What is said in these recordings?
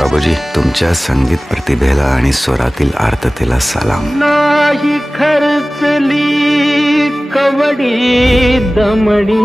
बाबूजी तुमच्या संगीत प्रतिभेला आणि स्वरातील आर्ततेला सलाम. नाही खर्चली कवडी दमडी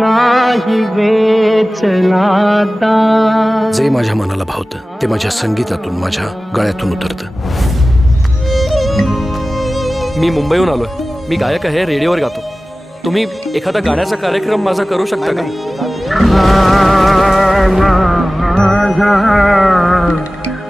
नाही वेचला. जे माझ्या मनाला भावतं ते माझ्या संगीतातून माझ्या गळ्यातून उतरतं. मी मुंबईहून आलोय. मी गायक आहे रेडिओवर गातो. तुम्ही एखादा गाण्याचा कार्यक्रम माझा करू शकता का?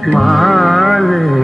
माझा.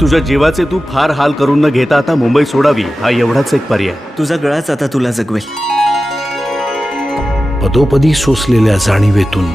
तुझ्या जीवाचे तू फार हाल करून न घेता आता मुंबई सोडावी हा एवढाच एक पर्याय. तुझा गळाच आता तुला जगवेल. पदोपदी सोसलेल्या जाणीवेतून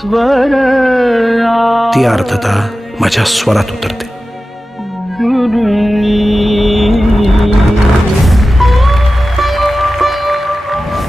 स्वर ती अर्थता माझ्या स्वरात उतरते.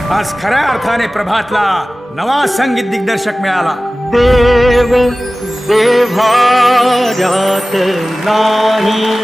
आज खऱ्या अर्थाने प्रभातला नवा संगीत दिग्दर्शक मिळाला. देव देव्यात नाही.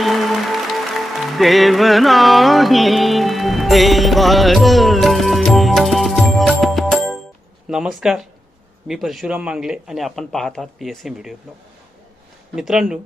देव नाही देवार नमस्कार. मी परशुराम मांगले आणि आपण पाहत आहात P S M video blog मित्रांनो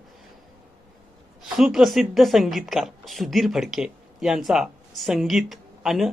सुप्रसिद्ध संगीतकार सुधीर फडके यांचा संगीत आणि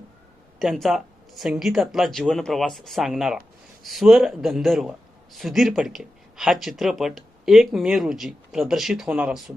त्यांचा संगीतातला जीवनप्रवास सांगणारा स्वर गंधर्व सुधीर फडके हा चित्रपट एक मे रोजी प्रदर्शित होणार असून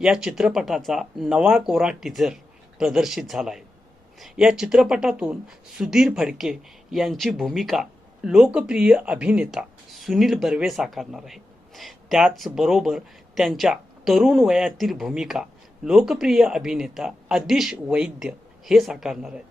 या चित्रपटाचा नवा कोरा टीझर प्रदर्शित झाला आहे. या चित्रपटातून सुधीर फडके यांची भूमिका लोकप्रिय अभिनेता सुनील बर्वे साकारणार आहे. त्याचबरोबर त्यांच्या तरुण वयातील भूमिका लोकप्रिय अभिनेता आदिश वैद्य हे साकारणार आहेत.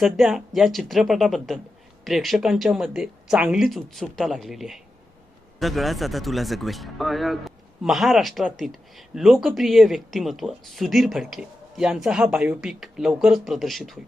सध्या या चित्रपटाबद्दल प्रेक्षकांच्या मध्ये चांगलीच उत्सुकता लागलेली आहे. तुझा गळाच आता तुला जगवेल. महाराष्ट्रातील लोकप्रिय व्यक्तिमत्व सुधीर फडके यांचा हा बायोपिक लवकरच प्रदर्शित होईल.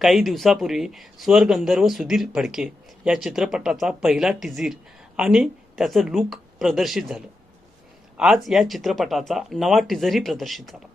काही दिवसापूर्वी स्वरगंधर्व सुधीर फडके या चित्रपटाचा पहिला टीझर आणि त्याचं लुक प्रदर्शित झालं. आज या चित्रपटाचा नवा टीझरही प्रदर्शित झाला.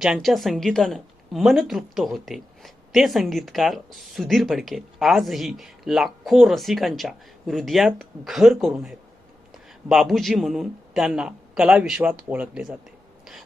ज्यांच्या संगीतानं मन तृप्त होते ते संगीतकार सुधीर फडके आजही लाखो रसिकांच्या हृदयात घर करून आहेत. बाबूजी म्हणून त्यांना कलाविश्वात ओळखले जाते.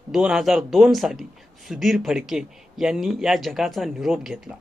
दोन हजार दोन साली सुधीर फडके यांनी या जगाचा निरोप घेतला.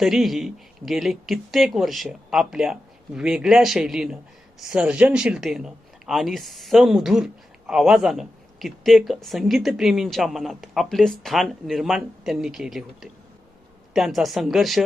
तरीही गेले कित्येक वर्ष आपल्या वेगळ्या शैलीनं सर्जनशीलतेनं आणि समधुर आवाजानं कित्येक संगीतप्रेमींच्या मनात आपले स्थान निर्माण त्यांनी केले होते. त्यांचा संघर्ष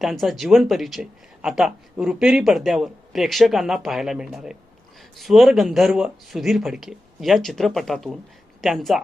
त्यांचा जीवन परिचय आता रुपेरी पडद्यावर प्रेक्षकांना पाहायला मिळणार आहे. स्वर गंधर्व सुधीर फडके या चित्रपटातून त्यांचा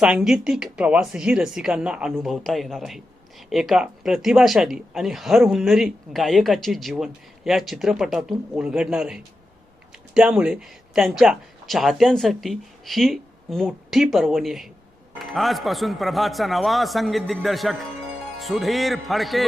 सांगीतिक प्रवासही रसिकांना अनुभवता येणार आहे. एका प्रतिभाशाली आणि हरहुन्नरी गायकाचे जीवन या चित्रपटातून उलगडणार आहे. त्यामुळे त्यांच्या चाहत्यांसाठी ही मोठी पर्वणी आहे. आजपासून प्रभातचा नवा संगीत दिग्दर्शक सुधीर फडके.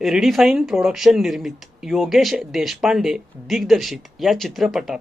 रिडिफाईन प्रोडक्शन निर्मित योगेश देशपांडे दिग्दर्शित या चित्रपटात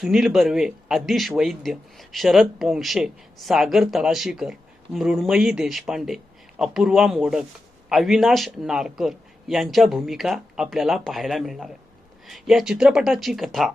सुनील बर्वे आदिश वैद्य शरद पोंक्षे सागर तळाशीकर मृण्मयी देशपांडे अपूर्वा मोडक अविनाश नारकर यांच्या भूमिका आपल्याला पाहायला मिळणार आहेत. या चित्रपटाची कथा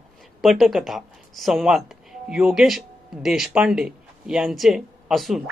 पटकथा संवाद योगेश देशपांडे यांचे असून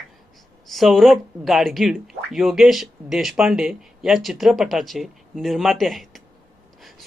सौरभ गाडगीळ योगेश देशपांडे या चित्रपटाचे निर्माते आहेत.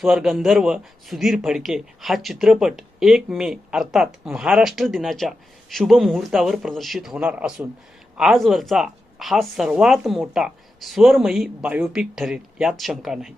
स्वरगंधर्व सुधीर फडके हा चित्रपट एक मे अर्थात महाराष्ट्र दिनाच्या शुभमुहूर्तावर प्रदर्शित होणार असून आजवरचा हा सर्वात मोठा स्वरमयी बायोपिक ठरेल यात शंका नाही.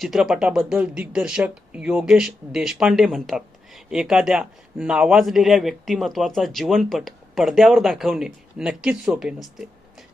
चित्रपटाबद्दल दिग्दर्शक योगेश देशपांडे म्हणतात एखाद्या नावाजलेल्या व्यक्तिमत्वाचा जीवनपट पडद्यावर दाखवणे नक्कीच सोपे नसते.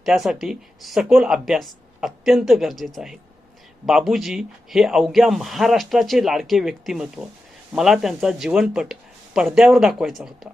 त्यासाठी सखोल अभ्यास अत्यंत गरजेचा आहे. बाबूजी हे अवघ्या महाराष्ट्राचे लाडके व्यक्तिमत्व मला त्यांचा जीवनपट पडद्यावर दाखवायचा होता.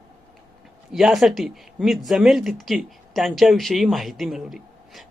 यासाठी मी जमेल तितकी त्यांच्याविषयी माहिती मिळवली.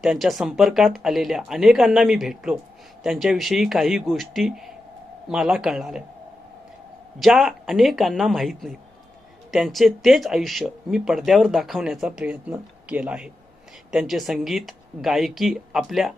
त्यांच्या संपर्कात आलेल्या अनेकांना मी भेटलो. त्यांच्याविषयी काही गोष्टी मला कळणाऱ्या ज्या अनेकांना माहीत नाहीत. त्यांचे तेच आयुष्य मी पडद्यावर दाखवण्याचा प्रयत्न केला आहे. त्यांचे संगीत गायकी आपल्या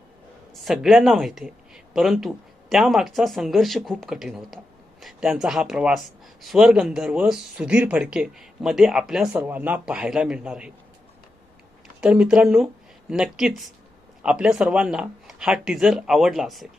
सगळ्यांना माहिती आहे परंतु त्यामागचा संघर्ष खूप कठीण होता. त्यांचा हा प्रवास स्वरगंधर्व सुधीर फडके मध्ये आपल्या सर्वांना पाहायला मिळणार आहे. तर मित्रांनो नक्कीच आपल्या सर्वांना हा टीजर आवडला असेल.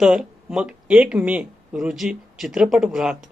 तर मग एक मे रोजी चित्रपटगृहात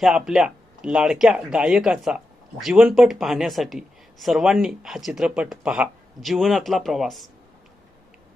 ह्या आपल्या लाडक्या गायकाचा जीवनपट पाहण्यासाठी सर्वांनी हा चित्रपट पहा. जीवनातला प्रवास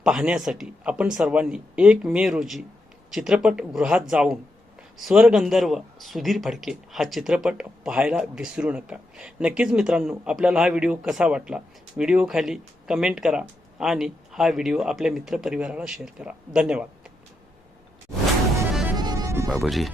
पाहण्यासाठी आपण सर्वांनी एक मे रोजी चित्रपटगृहात जाऊन स्वरगंधर्व सुधीर फडके हा चित्रपट पाहायला विसरू नका. नक्कीच मित्रांनो आपल्याला हा व्हिडिओ कसा वाटला? व्हिडिओ खाली कमेंट करा आणि हा व्हिडिओ आपल्या मित्रपरिवाराला शेअर करा. धन्यवाद. बाबूजी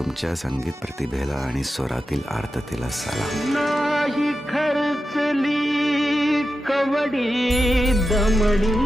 तुमच्या संगीत प्रतिभेला आणि स्वरातील आर्ततेला सलाम. नाही खर्चली कवडी दमडी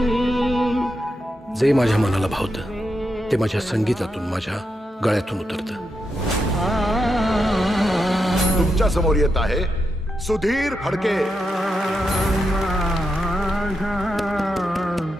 जे माझ्या मनाला भावतं ते माझ्या संगीतातून माझ्या गळ्यातून उतरतं. तुमच्यासमोर येत आहे सुधीर फडके.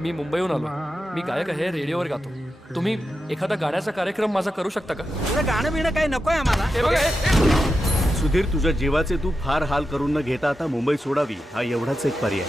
मी मुंबईहून आलो. मी गायक आहे रेडिओवर गातो. तुम्ही एखादा गाण्याचा कार्यक्रम माझा करू शकता का? तुला गाणं बिणं काही नकोय आम्हाला. हे बघा हे- सुधीर तुझ्या जीवाचे तू फार हाल करून न घेता आता मुंबई सोडावी हा एवढाच एक पर्याय.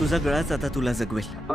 तुझा गळाच आता तुला जगवेल.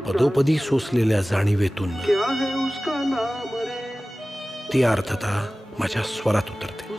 पदोपदी सोसलेल्या जाणीवेतून. ती अर्थता माझ्या स्वरात उतरते.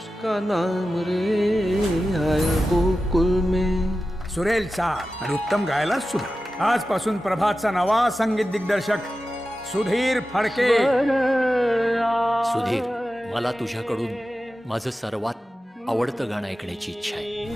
सुरेल चाल आणि उत्तम गायला सुद्धा आजपासून प्रभातचा नवा संगीत दिग्दर्शक सुधीर फडके. सुधीर मला तुझ्याकडून माझं सर्वात आवडतं गाणं ऐकण्याची इच्छा आहे.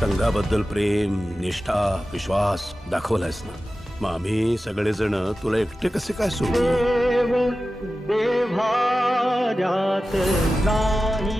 संघाबद्दल प्रेम निष्ठा विश्वास दाखवलायस ना. मग आम्ही सगळेजण तुला एकटे कसे काय सोडू?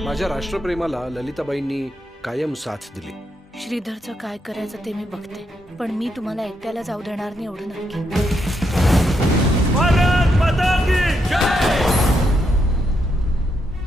माझ्या राष्ट्रप्रेमाला ललिताबाईंनी कायम साथ दिली. श्रीधरचं काय करायचं ते मी बघते. पण मी तुम्हाला एकट्याला जाऊ देणार नाही एवढं नक्की.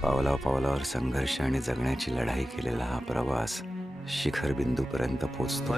पावला पावलावर संघर्ष आणि जगण्याची लढाई केलेला हा प्रवास शिखर पोचतो.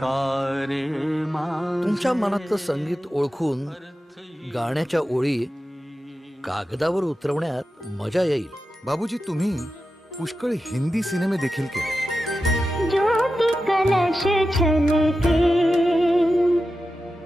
का रे मा तुमच्या मनातलं संगीत ओळखून गाण्याच्या ओळी कागदावर उतरवण्यात मजा येईल. बाबूजी तुम्ही पुष्कळ हिंदी सिनेमे देखील केले.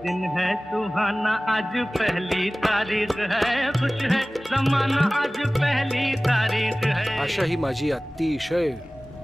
दिन है सुहाना आज पहली तारीख है। खुश है जमाना आज पहली तारीख है। आशा ही माझी अतिशय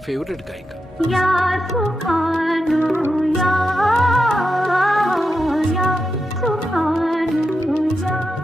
फेवरेट गायिका.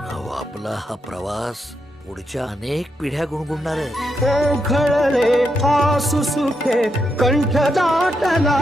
अहो, आपला हा प्रवास पुढच्या अनेक पिढ्या गुणगुणणार ओघळले आसु सुखे कंठ दाटला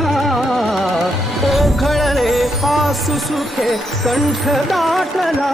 ओघळले आसु सुखे कंठ दाटला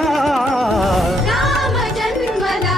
राम जन्मला